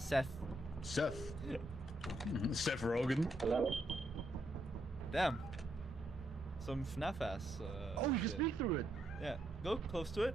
Seth. Seth. Seth Rogen. Damn. Some FNAF ass. Uh, Oh, you can speak through it. Yeah. Go close to it.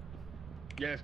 Yes.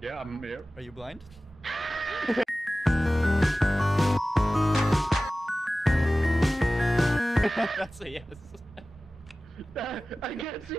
Yeah, I'm here. Are you blind? That's a yes. I can't see.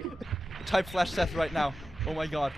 Type flash Seth right now. Oh my god.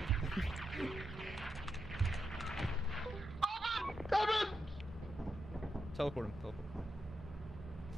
Teleport him. Teleport.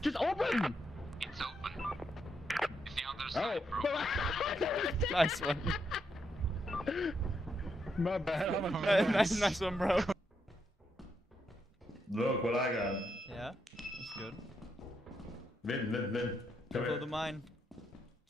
Just open! It's open. It's the other Oh. bro. Nice one. My bad. I'm a Uh, nice, nice one, bro. Look what I got. Yeah, that's good. Vin, Vin, Vin. Come Follow here. the mine.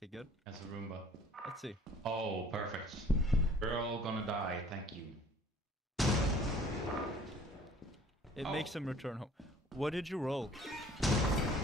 Okay, good. That's a Roomba. Let's see. Oh, perfect. We're all gonna die, thank you. It Oh. makes him return home. What did you roll?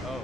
Oh,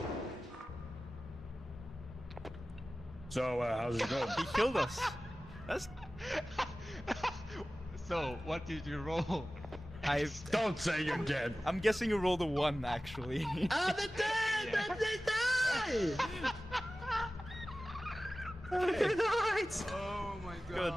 So, uh, how's it going? he killed us. That's so, what did you roll? I. Don't say you're dead. I'm guessing you rolled a one actually. Ah, the dead! Yeah. The dead! nice! Oh my god. Good.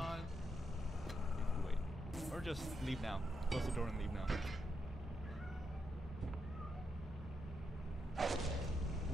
Wait, or just leave now. Close the door and leave now.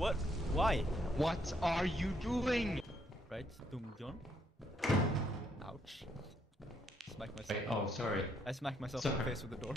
What? Why? What are you doing? Right, Doom John. Ouch. Smack myself. Wait, oh, sorry. I smacked myself in the Sorry. face with the door.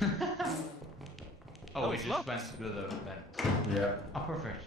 oh, we it's just locked. went through the vent. Yeah. Oh, perfect.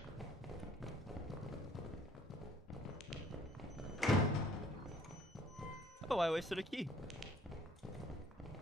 oh, I wasted a key.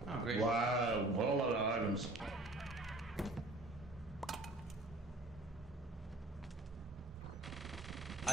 Oh, great. Wow, what a lot of items.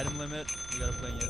Item limit. We gotta play it.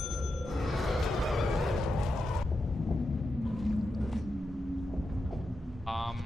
Um.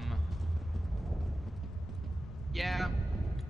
Yeah.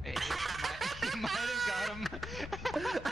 It, it might, might have got him.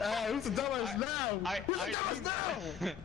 Uh, who's the dumbest now? I, who's I the dumbest now? think,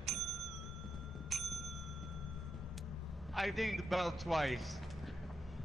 I think the bell twice.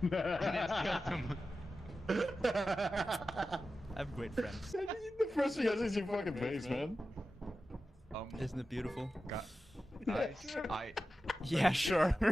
And it killed him. I have great friends. the first thing I see is your fucking face, man. Um, Isn't it beautiful? guys, I, Yeah, sure.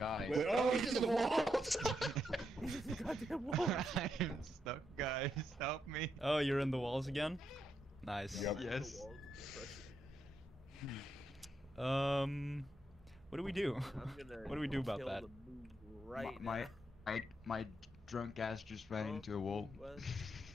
guys, Wait, oh, he's in the walls! I'm stuck, guys. Help me. oh, you're in the walls again? Nice. Yep. Yes. Um, what do we do? What do we do about that? Right my, now. my, my drunk ass just ran Oh, into a wall. what?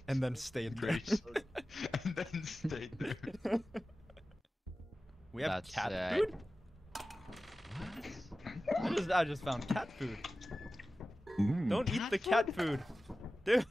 And then stayed there. Great. and then stayed there. we have That's, cat uh, food? I just, I just found cat food. Mm. Don't eat Cat the cat food. Dude,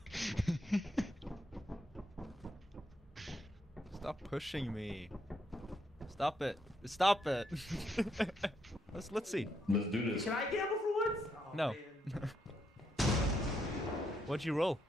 stop pushing me. Stop it. Stop it. let's let's see. Let's do this. Can I gamble for once? Oh, No. Man. What'd you roll?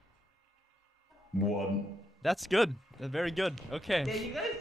One. That's good. That's very good. Okay. Yeah, you guys,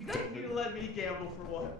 you guys need to let me gamble for once.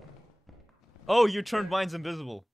Oh, you turned mines invisible.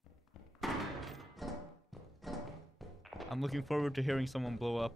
I'm looking forward to hearing someone blow up.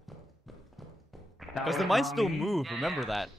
Because the mines still move, remember that.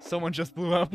Someone just blew up.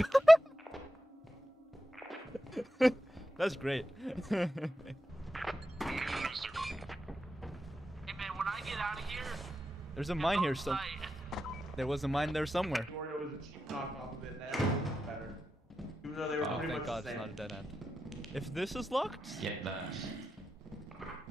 That's great. Hey man, when I get out of here, There's a mine here, so there was a mine there somewhere. Gordo was a cheap knockoff of it, that was better. Even though they were Oh, pretty thank much God the it's not a dead end. If this is locked, Yeah, that.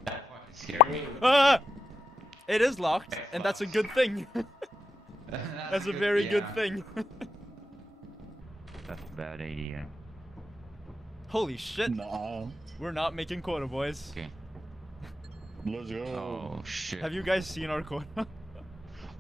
That fucking scared me. ah, it is locked, and that's a good thing. That's, that's a good- very good thing. That's a bad idea. Holy shit, No. we're not making quota, boys. Okay. Let's go. Oh shit. Have you guys seen our quota?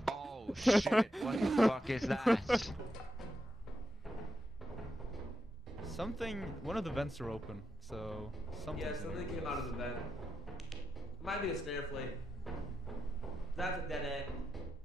Oh shit. What the fuck is that? Something, one of the vents are open, so something. Yeah, something came out of the vent. Might be a snare flea. That's a dead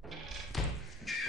end.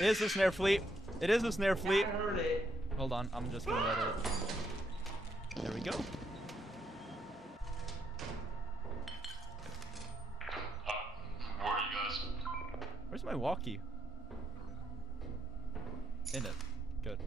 It is a snare flea. It is a snare flea. I heard it. Hold on, I'm just gonna let it. There we go. Where's my walkie? In it. Good.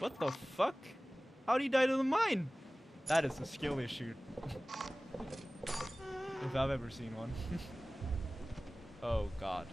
What the fuck? How'd he die to the mine? That is a skill issue. if I've ever seen one. oh god.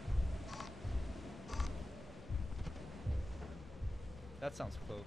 That sounds close.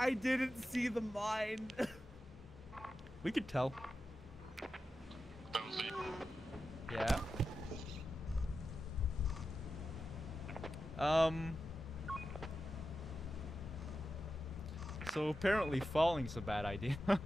I didn't see the mine. We could tell. Yeah. Um. So apparently falling's a bad idea.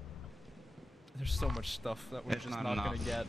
There's so much stuff that we're It's just not not, gonna get.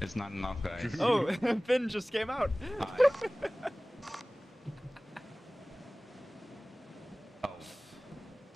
It's not enough, guys. Oh, Finn just came out. Hi. oh,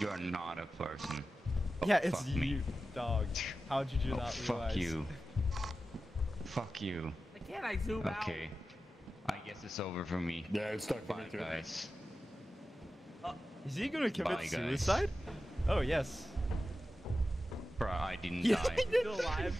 you're not a person. Oh, yeah, it's you, me. Dog. How'd you Oh, not fuck realize? you. Fuck you. Can't I zoom out? Okay. I guess it's over for me. Yeah, it's stuck for Bye, me too. guys. Uh, is he gonna commit Bye, suicide? Oh yes. Bruh, I didn't Yeah, die. he did. still alive.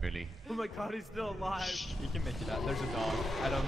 Really. Oh my god, he's still alive. He can make it out. There's a dog. Adam.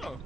don't. Oh.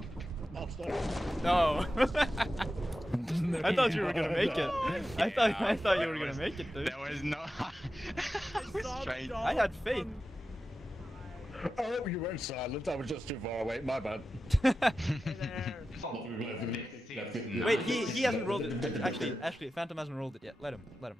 oh. I'm. No. I thought you were gonna make it. I thought I thought you were gonna make it, dude. There was no. I was trying. I had faith. Oh, you went silent. I was just too far away. My bad. Wait, he he hasn't rolled it. Actually, actually, Phantom hasn't rolled it yet. Let him. Let him.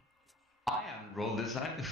I haven't rolled this side.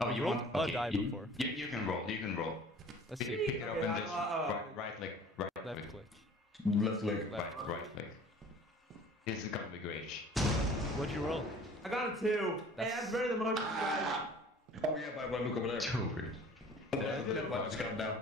oh, You you rolled want? a Okay, die you, before. You, you can roll. You can roll. Let's Pick, see. pick it up Okay, and I- just I- I- right, right click, right Left click, click. Left leg. right, right click. This is gonna be great. What'd you roll? I got a two. Hey, That's- that's better than most of you guys. Oh yeah, by one look over there. Too weird. Yeah, it's calm down.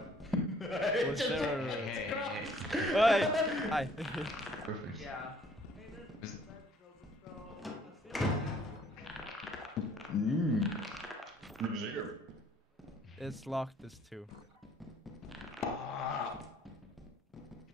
Was there? Hey, hey, Hi. Hi. Perfect. Yeah. Hey, this Is- so, let's see. Mmm. Look here. it's locked. This too.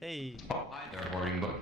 Hey. Oh, hi there, hoarding bug.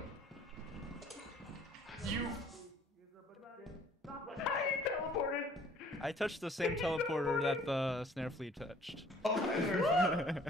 I touched the same teleporter that the snare flea touched. Oh, hi there.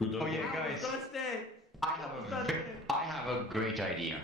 Oh yeah, guys. I have a have a great idea.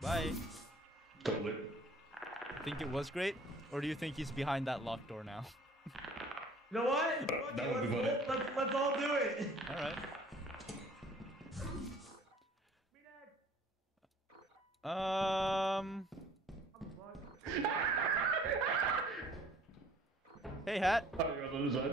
Bye. Totally. Think it was great, or do you think he's behind that locked door now? You know what? Fuck that would be let's, funny. let's, let's all do it. All right. Hey, hat. Oh, you're on the other side.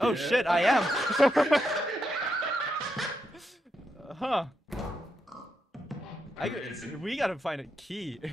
Oh Yeah. shit, I am. uh huh. I, g- Crazy. we gotta find a key.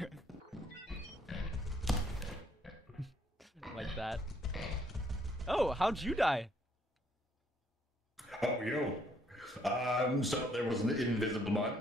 like that. Oh, how'd you die? Oh, you. Um, so there was an invisible mine.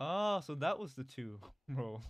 Oh, so that was the two roll.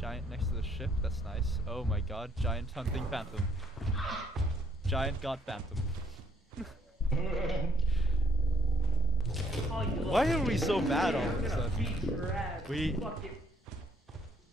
Giant next to the ship, that's nice. Oh my god, giant hunting phantom. Giant god phantom. Why are we so bad all of a sudden? beat your ass. Uh, we- Fucking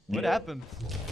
What happened?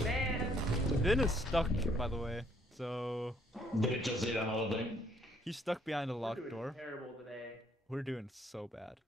man. Vin is stuck, by the way. So Did it just hit another thing? he's stuck behind a We're locked doing door. Terrible today. We're doing so bad.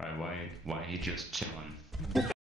Alright, why why he just chilling?